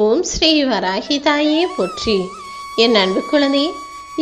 ஓம் ஸ்ரீ வராகி தாயே போற்றி. என் அன்பு குழந்தையே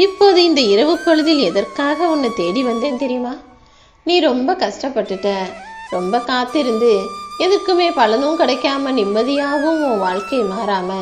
இப்போது இந்த இரவு பொழுதில் எதற்காக உன்னை தேடி வந்தேன் தெரியுமா? நீ ரொம்ப கஷ்டப்பட்டுட்ட. ரொம்ப காத்திருந்து எதுக்குமே பலனும் கிடைக்காம நிம்மதியாகவும் உன் வாழ்க்கை மாறாம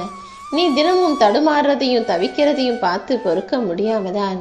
நீ தினமும் தடுமாறுறதையும் தவிக்கிறதையும் பார்த்து பொறுக்க முடியாம தான்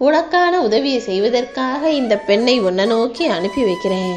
உனக்கான உதவியை செய்வதற்காக இந்த பெண்ணை உன்னை நோக்கி அனுப்பி வைக்கிறேன்.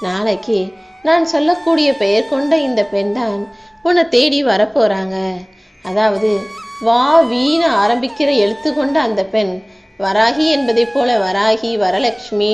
நாளைக்கு நான் சொல்லக்கூடிய பெயர் கொண்ட இந்த பெண்தான் உன்னை தேடி வரப்போறாங்க. அதாவது வா வீணு ஆரம்பிக்கிற எழுத்து கொண்ட அந்த பெண் வராகி என்பதைப் போல வராகி வரலட்சுமி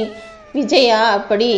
விஜயா அப்படி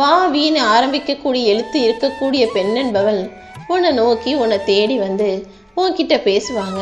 வா வீணு ஆரம்பிக்கக்கூடிய எழுத்து இருக்கக்கூடிய பெண் என்பவள் உன்னை நோக்கி உன்னை தேடி வந்து உன்கிட்ட பேசுவாங்க.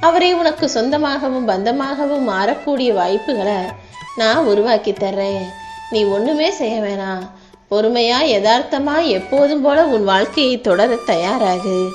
அவரே உனக்கு சொந்தமாகவும் பந்தமாகவும் மாறக்கூடிய வாய்ப்புகளை நான் உருவாக்கி தர்றேன். நீ ஒன்றுமே செய்ய வேணாம். பொறுமையா யதார்த்தமா எப்போதும் போல உன் வாழ்க்கையை தொடர தயாராகு.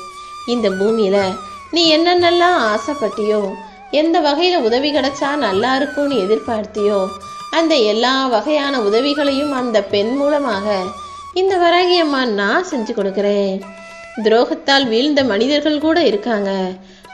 இந்த பூமியில நீ என்னென்னலாம் ஆசைப்பட்டியோ எந்த வகையில உதவி கிடைச்சா நல்லா இருக்கும்னு எதிர்பார்த்தியோ அந்த எல்லா வகையான உதவிகளையும் அந்த பெண் மூலமாக இந்த வராகியம்மா நான் செஞ்சு கொடுக்குறேன். துரோகத்தால் வீழ்ந்த மனிதர்கள் கூட இருக்காங்க.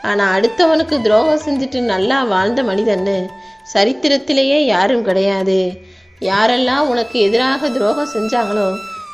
ஆனா அடுத்தவனுக்கு துரோகம் செஞ்சுட்டு நல்லா வாழ்ந்த மனிதன்னு சரித்திரத்திலேயே யாரும் கிடையாது. யாரெல்லாம் உனக்கு எதிராக துரோகம் செஞ்சாங்களோ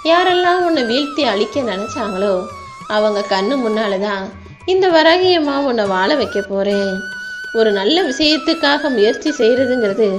யாரெல்லாம் உன்னை வீழ்த்தி அழிக்க நினைச்சாங்களோ அவங்க கண்ணு முன்னாலதான் இந்த வரகியமா உன்னை வாழ வைக்க போறேன். ஒரு நல்ல விஷயத்துக்காக முயற்சி செய்யறதுங்கிறது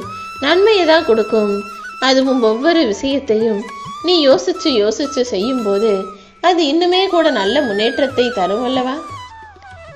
நன்மையை தான் கொடுக்கும். அதுவும் ஒவ்வொரு விஷயத்தையும் நீ யோசிச்சு யோசிச்சு செய்யும்போது அது இன்னுமே கூட நல்ல முன்னேற்றத்தை தரும் அல்லவா?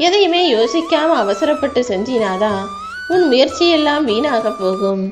எதையுமே யோசிக்காம அவசரப்பட்டு செஞ்சினாதான் உன் முயற்சியெல்லாம் வீணாக போகும்.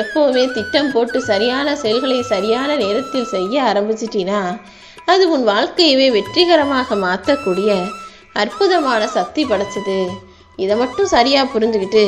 எப்போவுமே திட்டம் போட்டு சரியான செயல்களை சரியான நேரத்தில் செய்ய ஆரம்பிச்சிட்டினா அது உன் வாழ்க்கையவே வெற்றிகரமாக மாற்றக்கூடிய அற்புதமான சக்தி படைச்சது. இதை மட்டும் சரியாக புரிஞ்சுக்கிட்டு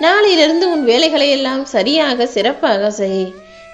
நாளையிலிருந்து உன் வேலைகளை எல்லாம் சரியாக சிறப்பாக செய்.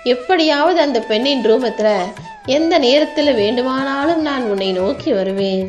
எப்படியாவது அந்த பெண்ணின் ரூபத்தில் எந்த நேரத்தில் வேண்டுமானாலும் நான் உன்னை நோக்கி வருவேன்.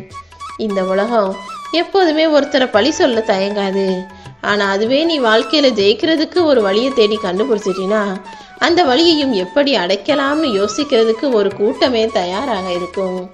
இந்த உலகம் எப்போதுமே ஒருத்தரை பழி சொல்ல தயங்காது. ஆனால் அதுவே நீ வாழ்க்கையில் ஜெயிக்கிறதுக்கு ஒரு வழியை தேடி கண்டுபிடிச்சிட்டினா அந்த வழியையும் எப்படி அடைக்கலாம்னு யோசிக்கிறதுக்கு ஒரு கூட்டமே தயாராக இருக்கும்.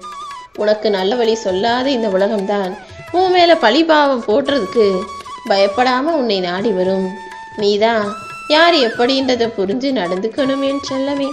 உனக்கு நல்ல வழி சொல்லாத இந்த உலகம்தான். உன் மேலே பழிபாவம் போடுறதுக்கு பயப்படாமல் உன்னை நாடி வரும். நீதான் யார் எப்படின்றதை புரிஞ்சு நடந்துக்கணும் என் செல்லமே.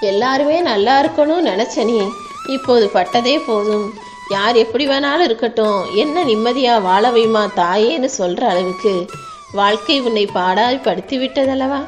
எல்லாருமே நல்லா இருக்கணும்னு நினச்சனே இப்போது பட்டதே போதும். யார் எப்படி வேணாலும் இருக்கட்டும். என்ன நிம்மதியா வாழ வைமா தாயேன்னு சொல்ற அளவுக்கு வாழ்க்கை உன்னை பாடாய் படுத்தி விட்டதல்லவா?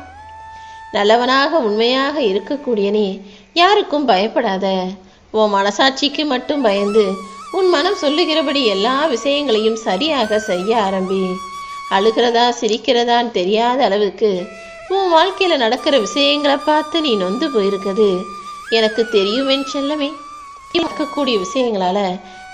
நல்லவனாக உண்மையாக இருக்கக்கூடியனே யாருக்கும் பயப்படாத. உன் மனசாட்சிக்கு மட்டும் பயந்து உன் மனம் சொல்லுகிறபடி எல்லா விஷயங்களையும் சரியாக செய்ய ஆரம்பி. அழுகிறதா சிரிக்கிறதான்னு தெரியாத அளவுக்கு உன் வாழ்க்கையில நடக்கிற விஷயங்களை பார்த்து நீ நொந்து போயிருக்குது எனக்கு தெரியும் செல்லமே. பார்க்கக்கூடிய விஷயங்களால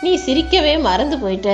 நீ சிரிக்கவே மறந்து போயிட்ட.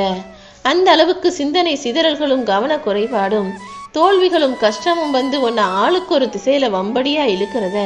அந்த அளவுக்கு சிந்தனை சிதறல்களும் கவன குறைபாடும் தோல்விகளும் கஷ்டமும் வந்து உன்னை ஆளுக்கு ஒரு திசையில வம்படியா இழுக்கிறத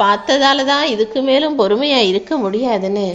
பார்த்ததால தான் இதுக்கு மேலும் பொறுமையா இருக்க முடியாதுன்னு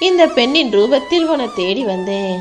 இந்த பெண்ணின் ரூபத்தில் உன்னை தேடி வந்தேன்.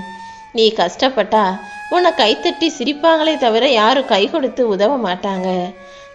நீ கஷ்டப்பட்டா உன்னை கைத்தட்டி சிரிப்பாங்களே தவிர யாரும் கை கொடுத்து உதவ மாட்டாங்க.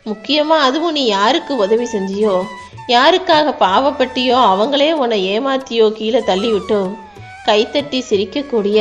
முக்கியமா அதுவும் நீ யாருக்கு உதவி செஞ்சியோ யாருக்காக பாவப்பட்டியோ அவங்களே உன்னை ஏமாத்தியோ கீழே தள்ளிவிட்டோம். கைத்தட்டி சிரிக்கக்கூடிய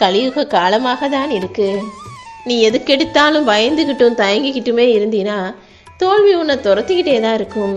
கலியுக காலமாக தான் இருக்கு. நீ எதுக்கெடுத்தாலும் பயந்துகிட்டும் தயங்கிக்கிட்டுமே இருந்தினா தோல்வி உன்னை துரத்திக்கிட்டே தான் இருக்கும்.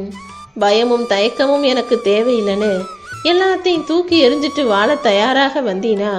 பயமும் தயக்கமும் எனக்கு தேவையில்லைன்னு எல்லாத்தையும் தூக்கி எறிஞ்சிட்டு வாழ தயாராக வந்தீனா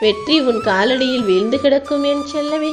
வெற்றி உன் காலடியில் வீழ்ந்து கிடக்கும் என் செல்லவே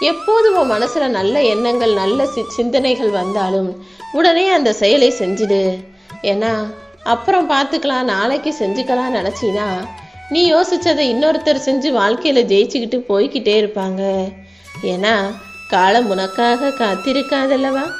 எப்போது உன் மனசுல நல்ல எண்ணங்கள் நல்ல சி- சிந்தனைகள் வந்தாலும் உடனே அந்த செயலை செஞ்சிடு. ஏன்னா அப்புறம் பார்த்துக்கலாம் நாளைக்கு செஞ்சுக்கலாம் நினச்சினா நீ யோசிச்சதை இன்னொருத்தர் செஞ்சு வாழ்க்கையில ஜெயிச்சுக்கிட்டு போய்க்கிட்டே இருப்பாங்க. ஏன்னா காலம் உனக்காக காத்திருக்காதல்லவா?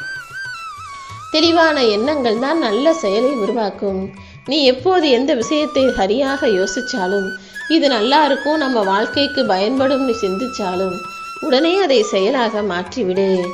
தெளிவான எண்ணங்கள் தான் நல்ல செயலை உருவாக்கும். நீ எப்போது எந்த விஷயத்தை சரியாக யோசிச்சாலும் இது நல்லா இருக்கும் நம்ம வாழ்க்கைக்கு பயன்படும் நீ சிந்திச்சாலும் உடனே அதை செயலாக மாற்றிவிடு.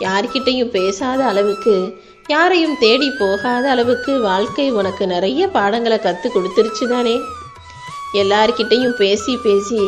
யார்கிட்டையும் பேசாத அளவுக்கு யாரையும் தேடி போகாத அளவுக்கு வாழ்க்கை உனக்கு நிறைய பாடங்களை கற்றுக் கொடுத்துருச்சு தானே? எல்லார்கிட்டையும் பேசி பேசி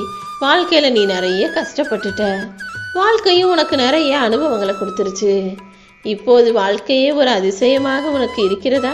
வாழ்க்கையில நீ நிறைய கஷ்டப்பட்டுட்ட. வாழ்க்கையும் உனக்கு நிறைய அனுபவங்களை கொடுத்துருச்சு. இப்போது வாழ்க்கையே ஒரு அதிசயமாக உனக்கு இருக்கிறதா?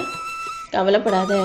கவலைப்படாத.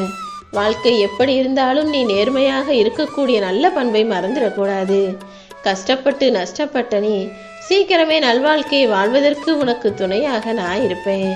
வாழ்க்கை எப்படி இருந்தாலும் நீ நேர்மையாக இருக்கக்கூடிய நல்ல பண்பை மறந்துடக்கூடாது. கஷ்டப்பட்டு நஷ்டப்பட்ட நீ சீக்கிரமே நல்வாழ்க்கையை வாழ்வதற்கு உனக்கு துணையாக நான் இருப்பேன்.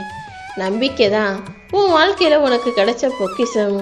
நம்பிக்கை தான் உன் வாழ்க்கையில உனக்கு கிடைச்ச பொக்கிஷம்.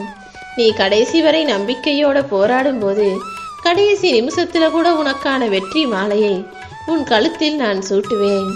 நீ கடைசி வரை நம்பிக்கையோட போராடும் போது கடைசி நிமிஷத்துல கூட உனக்கான வெற்றி மாலையை உன் கழுத்தில் நான் சூட்டுவேன்.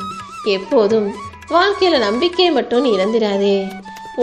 எப்போதும் வாழ்க்கையில நம்பிக்கை மட்டும் நீ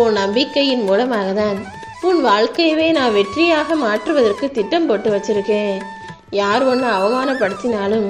உன் நம்பிக்கையின் மூலமாக தான் உன் வாழ்க்கையவே நான் வெற்றியாக மாற்றுவதற்கு திட்டம் போட்டு வச்சிருக்கேன். யார் ஒன்று அவமானப்படுத்தினாலும்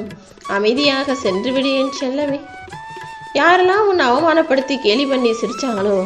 அமைதியாக சென்று விடு என் செல்லவே யாரெல்லாம் உன்னை அவமானப்படுத்தி கேலி பண்ணி சிரிச்சாங்களோ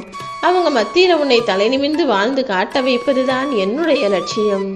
அவங்க மத்தியில் உன்னை தலை நிமிந்து வாழ்ந்து காட்ட வைப்பதுதான் என்னுடைய லட்சியம்.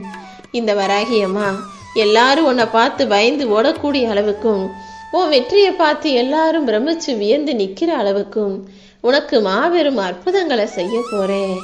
இந்த வராகியம்மா எல்லாரும் உன்னை பார்த்து பயந்து ஓடக்கூடிய அளவுக்கும் உன் வெற்றியை பார்த்து எல்லாரும் பிரமிச்சு வியந்து நிற்கிற அளவுக்கும் உனக்கு மாபெரும் அற்புதங்களை செய்ய போறேன்.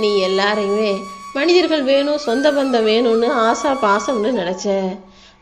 நீ எல்லாரையுமே மனிதர்கள் வேணும் சொந்த பந்தம் வேணும்னு ஆசா பாசம்னு நினச்ச.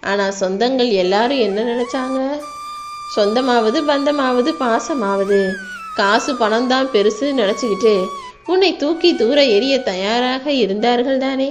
ஆனால் சொந்தங்கள் எல்லாரும் என்ன நினைச்சாங்க? சொந்தமாவது பந்தமாவது பாசமாவது. காசு பணம் தான் பெருசு நினச்சிக்கிட்டு உன்னை தூக்கி தூர எரிய தயாராக இருந்தார்கள் தானே?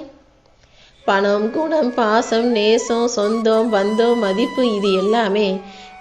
பணம் குணம் பாசம் நேசம் சொந்தம் பந்தம் மதிப்பு இது எல்லாமே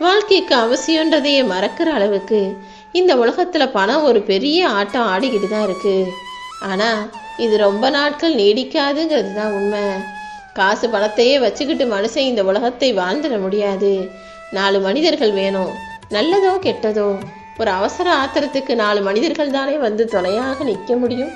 வாழ்க்கைக்கு அவசியன்றதையே மறக்கிற அளவுக்கு இந்த உலகத்தில் பணம் ஒரு பெரிய ஆட்டம் ஆடிக்கிட்டு தான் இருக்குது ஆனால் இது ரொம்ப நாட்கள் நீடிக்காதுங்கிறது தான் உண்மை. காசு பணத்தையே வச்சுக்கிட்டு மனுஷன் இந்த உலகத்தை வாழ்ந்துட முடியாது. நாலு மனிதர்கள் வேணும் நல்லதோ கெட்டதோ? ஒரு அவசர ஆத்திரத்துக்கு நாலு மனிதர்கள் தானே வந்து துணையாக நிற்க முடியும்?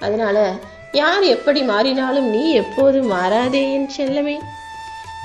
அதனால யார் எப்படி மாறினாலும் நீ எப்போதும் மாறாதே என் செல்லமே.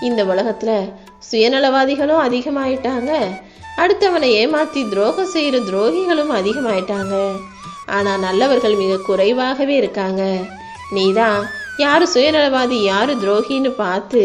இந்த உலகத்துல சுயநலவாதிகளும் அதிகமாயிட்டாங்க. அடுத்தவனை ஏமாத்தி துரோகம் செய்யற துரோகிகளும் அதிகமாயிட்டாங்க. ஆனா நல்லவர்கள் மிக குறைவாகவே இருக்காங்க. நீதான் யாரு சுயநலவாதி யாரு துரோகின்னு பார்த்து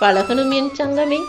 பழகணும் என் சங்கமே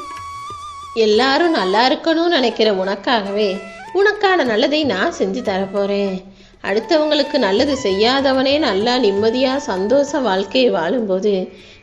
எல்லாரும் நல்லா இருக்கணும்னு நினைக்கிற உனக்காகவே உனக்கான நல்லதை நான் செஞ்சு தரப்போறேன். அடுத்தவங்களுக்கு நல்லது செய்யாதவனே நல்லா நிம்மதியா சந்தோஷ வாழ்க்கையை வாழும்போது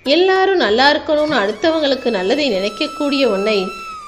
எல்லாரும் நல்லா இருக்கணும்னு அடுத்தவங்களுக்கு நல்லதை நினைக்கக்கூடிய உன்னை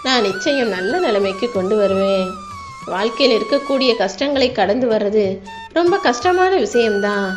நான் நிச்சயம் நல்ல நிலைமைக்கு கொண்டு வருவேன். வாழ்க்கையில் இருக்கக்கூடிய கஷ்டங்களை கடந்து வர்றது ரொம்ப கஷ்டமான விஷயம்தான்.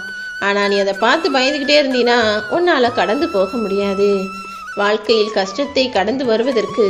ஆனால் நீ அதை பார்த்து பயந்துக்கிட்டே இருந்தீனா உன்னால் கடந்து போக முடியாது. வாழ்க்கையில் கஷ்டத்தை கடந்து வருவதற்கு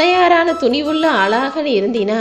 தயாரான துணிவுள்ள ஆளாக நீ இருந்தீனா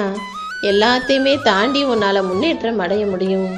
எல்லாத்தையுமே தாண்டி உன்னால் முன்னேற்றம் அடைய முடியும்.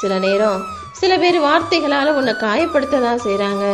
சில நேரம் சில பேர் வார்த்தைகளால் உன்னை காயப்படுத்த தான் செய்கிறாங்க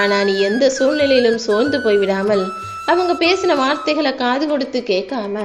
ஆனால் நீ எந்த சூழ்நிலையிலும் சோர்ந்து போய்விடாமல் அவங்க பேசின வார்த்தைகளை காது கொடுத்து கேட்காம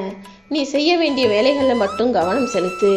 நீ செய்ய வேண்டிய வேலைகளில் மட்டும் கவனம் செலுத்து.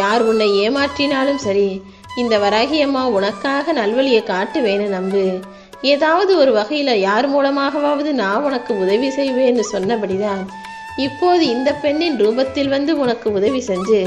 யார் உன்னை ஏமாற்றினாலும் சரி இந்த வராகியம்மா உனக்காக நல்வழியை காட்டுவேன்னு நம்பு. ஏதாவது ஒரு வகையில யார் மூலமாகவாவது நான் உனக்கு உதவி செய்வேன்னு சொன்னபடிதான் இப்போது இந்த பெண்ணின் ரூபத்தில் வந்து உனக்கு உதவி செஞ்சு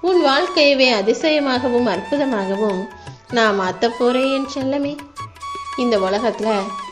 உன் வாழ்க்கையவே அதிசயமாகவும் அற்புதமாகவும் நான் மாற்ற போறேன் என் செல்லமே. இந்த உலகத்துல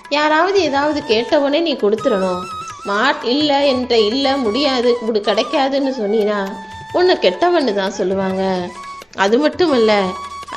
யாராவது ஏதாவது கேட்டவொடனே நீ கொடுத்துடணும். மாட் இல்லை என்ற இல்லை முடியாது இப்படி கிடைக்காதுன்னு சொன்னீனா உன்னை கெட்டவன்னு தான் சொல்லுவாங்க. அது மட்டும் இல்லை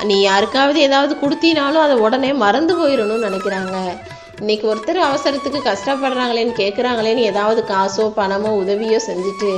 நீ யாருக்காவது ஏதாவது கொடுத்தீனாலும் அதை உடனே மறந்து போயிடணும்னு நினைக்கிறாங்க. இன்னைக்கு ஒருத்தர் அவசரத்துக்கு கஷ்டப்படுறாங்களேன்னு கேட்குறாங்களேன்னு ஏதாவது காசோ பணமோ உதவியோ செஞ்சுட்டு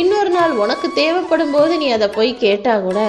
இன்னொரு நாள் உனக்கு தேவைப்படும் போது நீ அதை போய் கேட்டால் கூட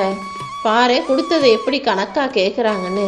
பாரு கொடுத்ததை எப்படி கணக்காக கேட்குறாங்கன்னு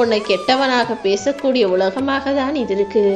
உன்னை கெட்டவனாக பேசக்கூடிய உலகமாக தான் இது இருக்குது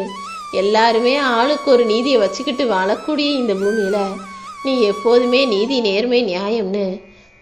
எல்லாருமே ஆளுக்கு ஒரு நீதியை வச்சுக்கிட்டு வாழக்கூடிய இந்த பூமியில் நீ எப்போதுமே நீதி நேர்மை நியாயம்னு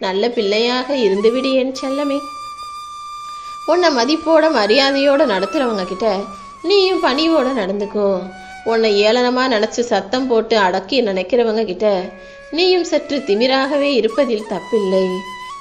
நல்ல பிள்ளையாக இருந்துவிடு என் செல்லமே. உன்னை மதிப்போட மரியாதையோட நடத்துறவங்க கிட்ட நீயும் பணிவோட நடந்துக்கோ. உன்னை ஏளனமா நினைச்சு சத்தம் போட்டு அடக்கி நினைக்கிறவங்க கிட்ட நீயும் சற்று திமிராகவே இருப்பதில் தப்பில்லை.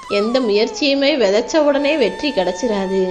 எந்த முயற்சியுமே விதைச்ச உடனே வெற்றி கிடைச்சிராது.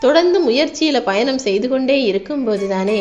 தொடர்ந்து முயற்சியில பயணம் செய்து கொண்டே இருக்கும்போதுதானே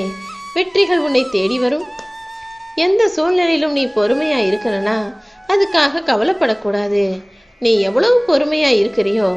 வெற்றிகள் உன்னை தேடி வரும். எந்த சூழ்நிலையிலும் நீ பொறுமையா இருக்கணும்னா அதுக்காக கவலைப்படக்கூடாது. நீ எவ்வளவு பொறுமையா இருக்கிறியோ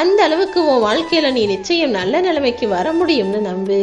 அந்த அளவுக்கு உன் வாழ்க்கையில நீ நிச்சயம் நல்ல நிலைமைக்கு வர முடியும்னு நம்பு.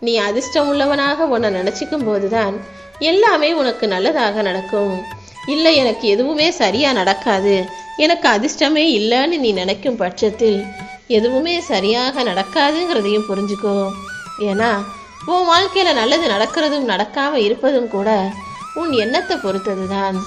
நீ அதிர்ஷ்டம் உள்ளவனாக உன்னை நினைச்சுக்கும் போதுதான் எல்லாமே உனக்கு நல்லதாக நடக்கும். இல்லை எனக்கு எதுவுமே சரியா நடக்காது. எனக்கு அதிர்ஷ்டமே இல்லைன்னு நீ நினைக்கும் பட்சத்தில் எதுவுமே சரியாக நடக்காதுங்கிறதையும் புரிஞ்சுக்கோ. ஏன்னா உன் வாழ்க்கையில நல்லது நடக்கிறதும் நடக்காம இருப்பதும் கூட உன் எண்ணத்தை பொறுத்ததுதான்.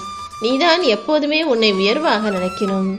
நீதான் எப்போதுமே உன்னை உயர்வாக நினைக்கணும்.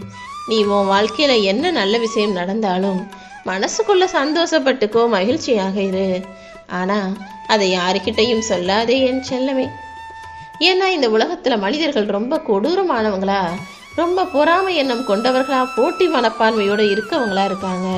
நீ உன் வாழ்க்கையில என்ன நல்ல விஷயம் நடந்தாலும் மனசுக்குள்ள சந்தோஷப்பட்டுக்கோ மகிழ்ச்சியாக இரு. ஆனா அதை யாருக்கிட்டையும் சொல்லாதே என் செல்லமே. ஏன்னா இந்த உலகத்துல மனிதர்கள் ரொம்ப கொடூரமானவங்களா? ரொம்ப பொறாமை எண்ணம் கொண்டவர்களா? போட்டி மனப்பான்மையோட இருக்கவங்களா இருக்காங்க.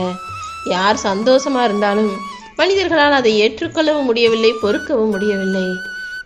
யார் சந்தோஷமா இருந்தாலும் மனிதர்களால் அதை ஏற்றுக்கொள்ளவும் முடியவில்லை பொறுக்கவும் முடியவில்லை.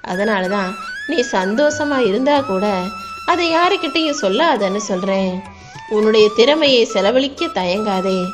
அதனால தான் நீ சந்தோஷமா இருந்தா கூட அதை யாருக்கிட்டையும் சொல்லாதன்னு சொல்றேன். உன்னுடைய திறமையை செலவழிக்க தயங்காதே.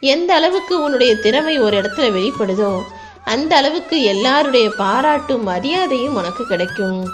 எந்த அளவுக்கு உன்னுடைய திறமை ஒரு இடத்துல வெளிப்படுதோ அந்த அளவுக்கு எல்லாருடைய பாராட்டும் மரியாதையும் உனக்கு கிடைக்கும்.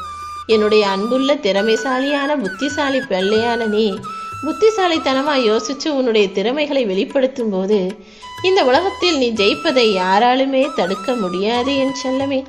என்னுடைய அன்புள்ள திறமைசாலியான புத்திசாலி பிள்ளையான நீ புத்திசாலித்தனமா யோசிச்சு உன்னுடைய திறமைகளை வெளிப்படுத்தும் போது இந்த உலகத்தில் நீ ஜெயிப்பதை யாராலுமே தடுக்க முடியாது என் செல்லமே.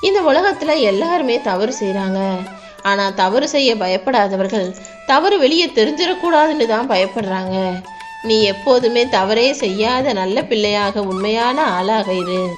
இந்த உலகத்துல எல்லாருமே தவறு செய்றாங்க. ஆனா தவறு செய்ய பயப்படாதவர்கள் தவறு வெளியே தெரிஞ்சிடக்கூடாதுன்னு தான் பயப்படுறாங்க. நீ எப்போதுமே தவறே செய்யாத நல்ல பிள்ளையாக உண்மையான ஆளாக இரு.